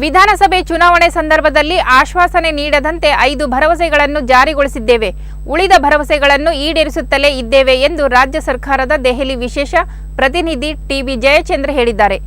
ವಿಧಾನಸಭೆ ಚುನಾವಣೆ ಸಂದರ್ಭದಲ್ಲಿ ಆಶ್ವಾಸನೆ ನೀಡದಂತೆ ಐದು ಭರವಸೆಗಳನ್ನು ಜಾರಿಗೊಳಿಸಿದ್ದೇವೆ. ಉಳಿದ ಭರವಸೆಗಳನ್ನು ಈಡೇರಿಸುತ್ತಲೇ ಇದ್ದೇವೆ ಎಂದು ರಾಜ್ಯ ಸರ್ಕಾರದ ದೆಹಲಿ ವಿಶೇಷ ಪ್ರತಿನಿಧಿ ಟಿಬಿ ಜಯಚಂದ್ರ ಹೇಳಿದ್ದಾರೆ.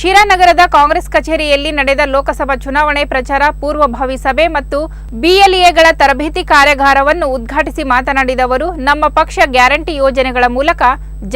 ಶಿರಾನಗರದ ಕಾಂಗ್ರೆಸ್ ಕಚೇರಿಯಲ್ಲಿ ನಡೆದ ಲೋಕಸಭಾ ಚುನಾವಣೆ ಪ್ರಚಾರ ಪೂರ್ವಭಾವಿ ಸಭೆ ಮತ್ತು ಬಿಎಲ್ಎಗಳ ತರಬೇತಿ ಕಾರ್ಯಾಗಾರವನ್ನು ಉದ್ಘಾಟಿಸಿ ಮಾತನಾಡಿದ ಅವರು, ನಮ್ಮ ಪಕ್ಷ ಗ್ಯಾರಂಟಿ ಯೋಜನೆಗಳ ಮೂಲಕ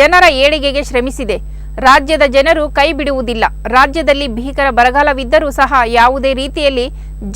ಜನರ ಏಳಿಗೆಗೆ ಶ್ರಮಿಸಿದೆ. ರಾಜ್ಯದ ಜನರು ಕೈ ಬಿಡುವುದಿಲ್ಲ. ರಾಜ್ಯದಲ್ಲಿ ಭೀಕರ ಬರಗಾಲವಿದ್ದರೂ ಸಹ ಯಾವುದೇ ರೀತಿಯಲ್ಲಿ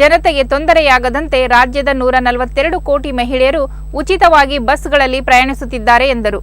ಜನತೆಗೆ ತೊಂದರೆಯಾಗದಂತೆ ರಾಜ್ಯದ ನೂರ ನಲವತ್ತೆರಡು ಕೋಟಿ ಮಹಿಳೆಯರು ಉಚಿತವಾಗಿ ಬಸ್ಗಳಲ್ಲಿ ಪ್ರಯಾಣಿಸುತ್ತಿದ್ದಾರೆ ಎಂದರು.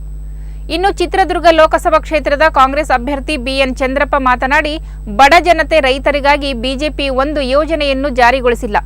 ಇನ್ನು ಚಿತ್ರದುರ್ಗ ಲೋಕಸಭಾ ಕ್ಷೇತ್ರದ ಕಾಂಗ್ರೆಸ್ ಅಭ್ಯರ್ಥಿ ಬಿಎನ್ ಚಂದ್ರಪ್ಪ ಮಾತನಾಡಿ, ಬಡ ಜನತೆ ರೈತರಿಗಾಗಿ ಬಿಜೆಪಿ ಒಂದು ಯೋಜನೆಯನ್ನು ಜಾರಿಗೊಳಿಸಿಲ್ಲ.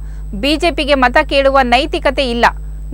ಬಿಜೆಪಿಗೆ ಮತ ಕೇಳುವ ನೈತಿಕತೆ ಇಲ್ಲ.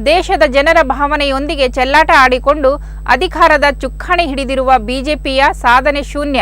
ದೇಶದ ಜನರ ಭಾವನೆಯೊಂದಿಗೆ ಚೆಲ್ಲಾಟ ಆಡಿಕೊಂಡು ಅಧಿಕಾರದ ಚುಕ್ಕಾಣಿ ಹಿಡಿದಿರುವ ಬಿಜೆಪಿಯ ಸಾಧನೆ ಶೂನ್ಯ.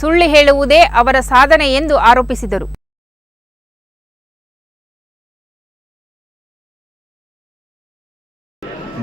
ಸುಳ್ಳು ಹೇಳುವುದೇ ಅವರ ಸಾಧನೆ ಎಂದು ಆರೋಪಿಸಿದರು.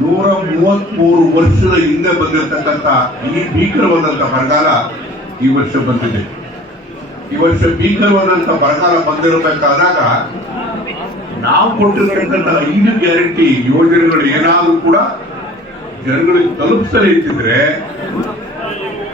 ನೂರ ಮೂವತ್ಮೂರು ವರ್ಷದ ಹಿಂದೆ ಬಂದಿರತಕ್ಕಂತ ಈ ಭೀಕರವಾದಂತ ಬರಗಾಲ ಈ ವರ್ಷ ಬಂದಿದೆ. ಈ ವರ್ಷ ಭೀಕರವಾದಂತ ಬರಗಾಲ ಬಂದಿರಬೇಕಾದಾಗ ನಾವು ಕೊಟ್ಟಿರ್ತಕ್ಕಂಥ ಐದು ಗ್ಯಾರಂಟಿ ಯೋಜನೆಗಳು ಏನಾದರೂ ಕೂಡ ಜನಗಳಿಗೆ ತಲುಪಿಸಲೇ ಇದ್ದಿದ್ರೆ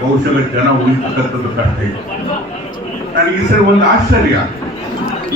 ಬಹುಶಃ ಜನ ಉಳಿತಕ್ಕಂಥದ್ದು ಕಷ್ಟ ನನಗೆ ಈ ಸರಿ ಒಂದು ಆಶ್ಚರ್ಯ.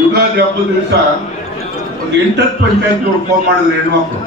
ಯುಗಾದಿ ಹಬ್ಬದ ದಿವಸ ಒಂದು ಎಂಟತ್ತು ಪಂಚಾಯತ್ ಫೋನ್ ಮಾಡಿದ್ರೆ ಹೆಣ್ಮಕ್ಳು.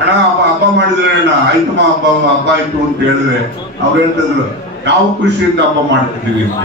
ಅಣ್ಣ, ಹಬ್ಬ ಹಬ್ಬ ಮಾಡಿದ್ರೆ ಅಣ್ಣ, ಆಯ್ತಮ್ಮ, ಹಬ್ಬ ಹಬ್ಬ ಆಯ್ತು ಅಂತ ಹೇಳಿದ್ರೆ ಅವ್ರು ಹೇಳ್ತಿದ್ರು ನಾವು ಖುಷಿಯಿಂದ ಹಬ್ಬ ಮಾಡ್ತಿದ್ದೀವಿ ಅಂತ.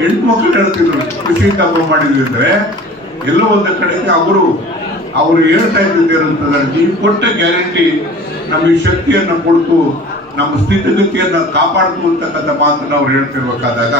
ಹೆಣ್ಮಕ್ಳು ಹೇಳ್ತಿದ್ರು, ಖುಷಿಯಿಂದ ಹಬ್ಬ ಮಾಡಿದ್ವಿ ಅಂದ್ರೆ ಎಲ್ಲೋ ಒಂದು ಕಡೆಗೆ ಅವರು ಅವರು ಹೇಳ್ತಾ ಇದ್ದಿದ್ದೇನಂತಂದ್ರೆ ನೀವು ಕೊಟ್ಟ ಗ್ಯಾರಂಟಿ ನಮಗೆ ಶಕ್ತಿಯನ್ನ ಕೊಡ್ತು ನಮ್ಮ ಸ್ಥಿತಿಗತಿಯನ್ನ ಕಾಪಾಡ್ತು ಅಂತಕ್ಕಂಥ ಮಾತನ್ನ ಅವ್ರು ಹೇಳ್ತಿರ್ಬೇಕಾದಾಗ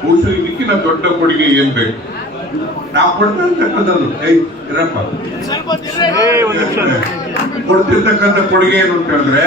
ಬಹುಶಃ ಇದಕ್ಕಿಂತ ದೊಡ್ಡ ಕೊಡುಗೆ ಏನ್ ಬೇಕು? ನಾವು ಕೊಡ್ತಿರ್ತಕ್ಕಂಥದ್ದು ಏ ಇರಪ್ಪ ಕೊಡ್ತಿರ್ತಕ್ಕಂಥ ಕೊಡುಗೆ ಏನು ಅಂತ ಹೇಳಿದ್ರೆ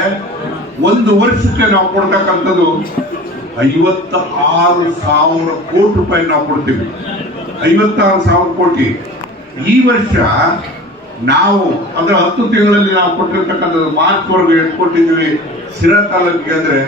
ಒಂದು ವರ್ಷಕ್ಕೆ ನಾವು ಕೊಡ್ತಕ್ಕಂಥದ್ದು ಐವತ್ತ ಆರು ಸಾವಿರ ಕೋಟಿ ರೂಪಾಯಿ ನಾವು ಕೊಡ್ತೀವಿ. ಐವತ್ತಾರು ಸಾವಿರ ಕೋಟಿ. ಈ ವರ್ಷ ನಾವು, ಅಂದ್ರೆ ಹತ್ತು ತಿಂಗಳಲ್ಲಿ ನಾವು ಕೊಟ್ಟಿರ್ತಕ್ಕಂಥದ್ದು ಮಾರ್ಚ್ ವರೆಗೆ ಎಷ್ಟು ಕೊಟ್ಟಿದ್ದೀವಿ? ಸಿರಾ ತಾಲೂಕಿಗೆ ಅಂದ್ರೆ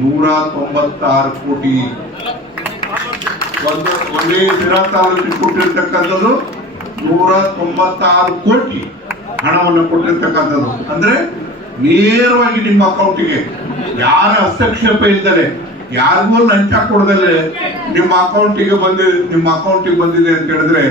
ನೂರ ತೊಂಬತ್ತಾರು ಕೋಟಿ. ಒಂದು, ಒಂದೇ ಸಿರಾ ತಾಲೂಕಿಗೆ ಕೊಟ್ಟಿರ್ತಕ್ಕಂಥದ್ದು ನೂರ ತೊಂಬತ್ತಾರು ಕೋಟಿ ಹಣವನ್ನು ಕೊಟ್ಟಿರ್ತಕ್ಕಂಥದ್ದು. ಅಂದ್ರೆ ನೇರವಾಗಿ ನಿಮ್ಮ ಅಕೌಂಟಿಗೆ ಯಾರ ಹಸ್ತಕ್ಷೇಪ ಇಲ್ಲದೆ ಯಾರಿಗೂ ಲಂಚ ಕೊಡದಲ್ಲೇ ನಿಮ್ಮ ಅಕೌಂಟಿಗೆ ಬಂದಿ, ನಿಮ್ಮ ಅಕೌಂಟಿಗೆ ಬಂದಿದೆ ಅಂತ ಹೇಳಿದ್ರೆ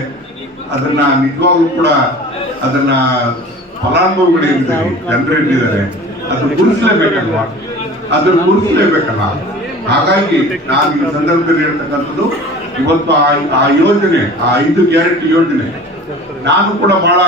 ಅದನ್ನ ನಿಜವಾಗ್ಲೂ ಕೂಡ ಅದನ್ನ ಫಲಾನುಭವಿಗಳು ಏನಿದ್ದಾರೆ ಜನರು ಏನಿದ್ದಾರೆ ಅದು ಗುರುತಿಸಲೇಬೇಕಲ್ವಾ? ಅದನ್ನ ಗುರುಸಲೇಬೇಕಲ್ಲ ಹಾಗಾಗಿ ನಾನು ಈ ಸಂದರ್ಭದಲ್ಲಿ ಹೇಳ್ತಕ್ಕಂಥದ್ದು, ಇವತ್ತು ಆ ಆ ಯೋಜನೆ, ಆ ಐದು ಗ್ಯಾರಂಟಿ ಯೋಜನೆ, ನಾನು ಕೂಡ ಬಹಳ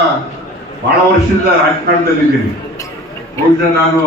ಬಹಳ ವರ್ಷದಿಂದ ರಾಜಕಾರಣದಲ್ಲಿ ಇದ್ದೀನಿ ಬಹುಶಃ ನಾನು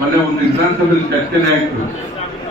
ಮೊನ್ನೆ ಒಂದು ವಿಧಾನಸಭೆಯಲ್ಲಿ ಚರ್ಚೆನೆ ಆಯ್ತು.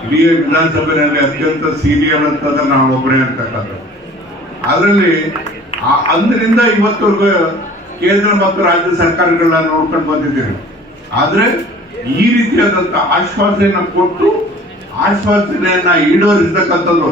ಇಡೀ ವಿಧಾನಸಭೆಯಲ್ಲಿ ಅತ್ಯಂತ ಸೀನಿಯರ್ ಅಂತಂದ್ರೆ ನಾವು ಒಬ್ಬರೇ ಅಂತಕ್ಕಂಥ ಅದರಲ್ಲಿ ಅಂದಿನಿಂದ ಇವತ್ತವರೆಗೂ ಕೇಂದ್ರ ಮತ್ತು ರಾಜ್ಯ ಸರ್ಕಾರಗಳನ್ನ ನೋಡ್ಕೊಂಡು ಬಂದಿದ್ದೀವಿ ಆದ್ರೆ ಈ ರೀತಿಯಾದಂತ ಆಶ್ವಾಸನೆಯನ್ನ ಕೊಟ್ಟು ಆಶ್ವಾಸನೆಯನ್ನ ಈಡೇರಿಸತಕ್ಕಂಥದ್ದು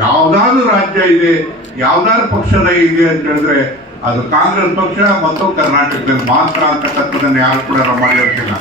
ಯಾವ್ದಾದ್ರು ರಾಜ್ಯ ಇದೆ, ಯಾವ್ದಾದ್ರು ಪಕ್ಷದ ಇದೆ ಅಂತ ಹೇಳಿದ್ರೆ ಅದು ಕಾಂಗ್ರೆಸ್ ಪಕ್ಷ ಮತ್ತು ಕರ್ನಾಟಕದಲ್ಲಿ ಮಾತ್ರ ಅಂತಕ್ಕಂಥದ್ದನ್ನು ಯಾರು ಕೂಡ ಮಾಡಿರ್ತಿಲ್ಲ